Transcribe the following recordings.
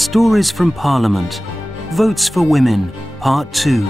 Stories from Parliament Votes for Women, Part 2.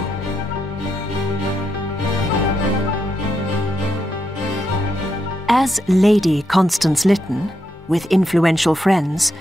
As Lady Constance Lytton, with influential friends,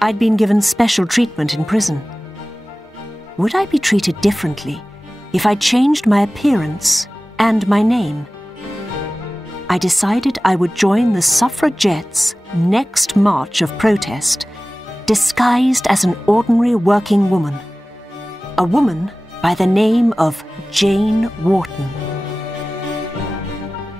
I'd been given special treatment in prison. Would I be treated differently if I changed my appearance and my name? I decided I would join the suffragettes' next march of protest, disguised as an ordinary working woman. A woman by the name of Jane Wharton.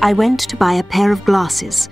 I went to buy a pair of glasses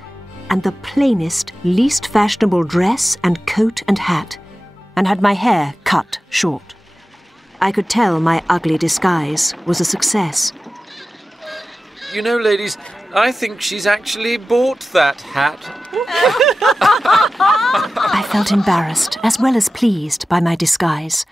and the plainest, least fashionable dress and coat and hat, and had my hair cut short. I could tell my ugly disguise was a success. You know, ladies, I think she's actually bought that hat. I felt embarrassed as well as pleased by my disguise.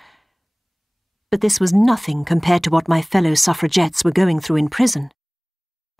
But this was nothing compared to what my fellow suffragettes were going through in prison.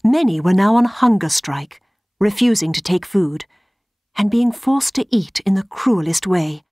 Many were now on hunger strike, refusing to take food, and being forced to eat in the cruelest way.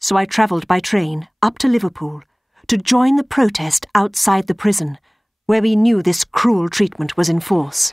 So I travelled by train up to Liverpool to join the protest outside the prison, where we knew this cruel treatment was in force.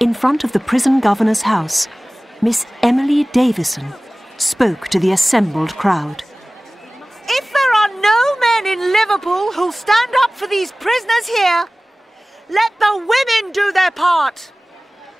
In front of the prison governor's house, Miss Emily Davison spoke to the assembled crowd. If there are no men in Liverpool who'll stand up for these prisoners here, let the women do their part.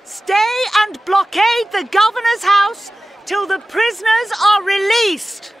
Stay and blockade the governor's house till the prisoners are released.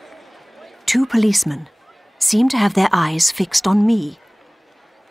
Two policemen seemed to have their eyes fixed on me.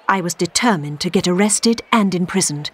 I was determined to get arrested and imprisoned,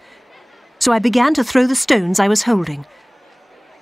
so I began to throw the stones I was holding.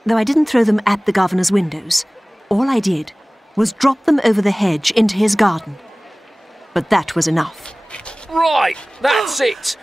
Though I didn't throw them at the governor's windows, all I did was drop them over the hedge into his garden. But that was enough. Right, that's it.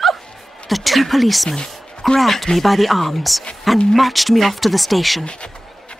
The two policemen grabbed me by the arms and marched me off to the station.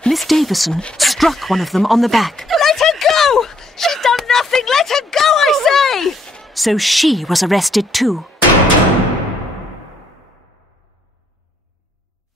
Miss Davison struck one of them on the back, Let her go! She's done nothing. Let her go, I say! So she was arrested too.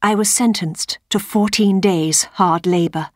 I was sentenced to 14 days hard labour.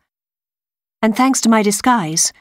And thanks to my disguise,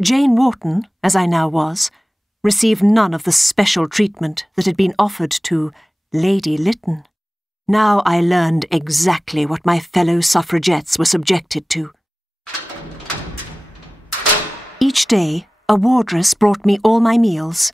Jane Wharton, as I now was, received none of the special treatment that had been offered to Lady Lytton. Now I learned exactly what my fellow suffragettes were subjected to. Each day, a wardress brought me all my meals,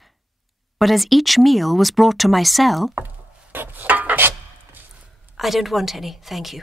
but as each meal was brought to my cell. I don't want any, thank you.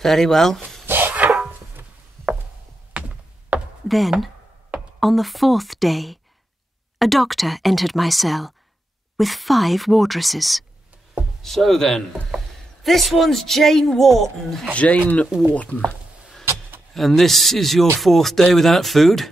Very well. Then, on the fourth day, a doctor entered my cell with five wardresses. So then, This one's Jane Wharton. Jane Wharton. And this is your fourth day without food?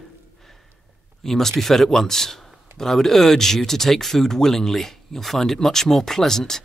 You must be fed at once. But I would urge you to take food willingly. You'll find it much more pleasant.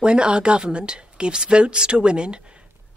When our government gives votes to women,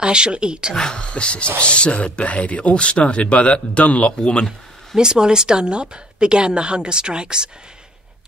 I shall eat. This is absurd behaviour, all started by that Dunlop woman. Miss Wallace Dunlop began the hunger strikes,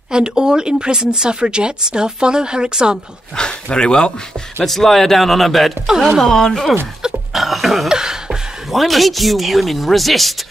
and all imprisoned suffragettes now follow her example. Very well. Let's lie her down on her bed. Oh. Come on. Why must you women resist?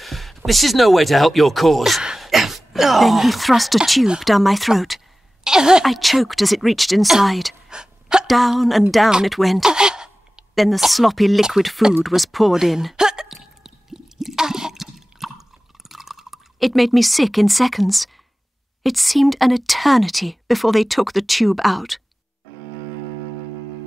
This is no way to help your cause. Then he oh. thrust a tube down my throat. I choked as it reached inside. Down and down it went. Then the sloppy liquid food was poured in. It made me sick in seconds. It seemed an eternity before they took the tube out.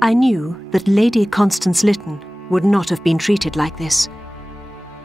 I knew that Lady Constance Lytton would not have been treated like this.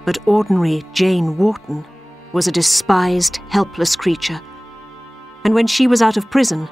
But ordinary Jane Wharton was a despised, helpless creature. And when she was out of prison,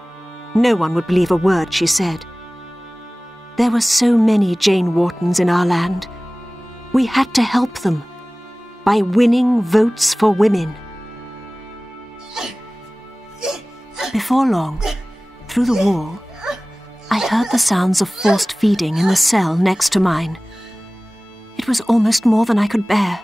no one would believe a word she said. There were so many Jane Whartons in our land. We had to help them by winning votes for women. Before long, through the wall, I heard the sounds of forced feeding in the cell next to mine. It was almost more than I could bear.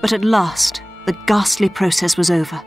But at last, the ghastly process was over,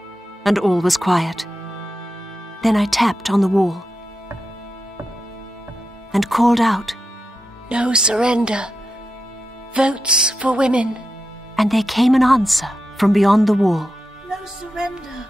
and all was quiet. Then I tapped on the wall and called out, No surrender. Votes for women. And there came an answer from beyond the wall. No surrender.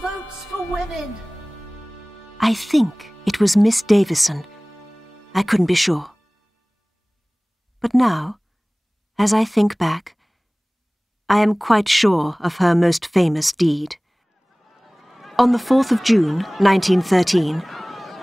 Votes for women. I think it was Miss Davison. I couldn't be sure. But now, as I think back, I am quite sure of her most famous deed. On the 4th of June, 1913,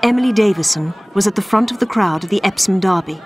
Emily Davison was at the front of the crowd at the Epsom Derby.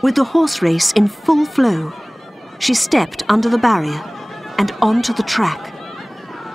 With the horse race in full flow, she stepped under the barrier and onto the track.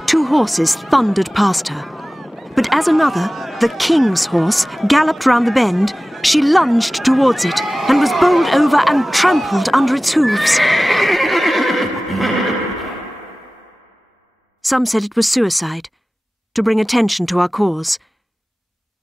Two horses thundered past her. But as another, the king's horse, galloped round the bend, she lunged towards it and was bowled over and trampled under its hooves. Some said it was suicide, to bring attention to our cause.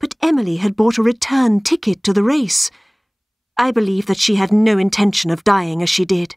But Emily had bought a return ticket to the race. I believe that she had no intention of dying as she did.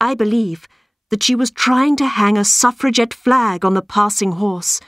I believe that she was trying to hang a suffragette flag on the passing horse,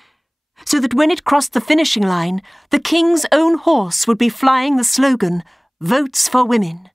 so that when it crossed the finishing line, the King's own horse would be flying the slogan, Votes for Women.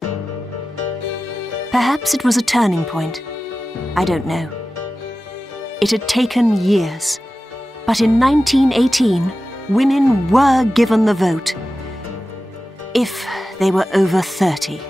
Perhaps it was a turning point. I don't know. It had taken years. But in 1918, women were given the vote. If they were over 30.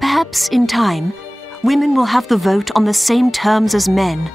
Perhaps in time, women will have the vote on the same terms as men.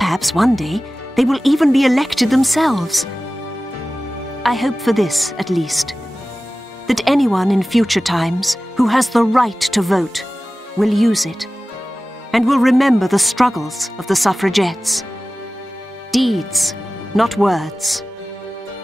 Perhaps one day they will even be elected themselves. I hope for this, at least, that anyone in future times who has the right to vote will use it and will remember the struggles of the suffragettes. Deeds, not words.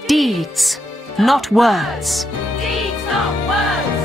Deeds, not words. Deeds, not words.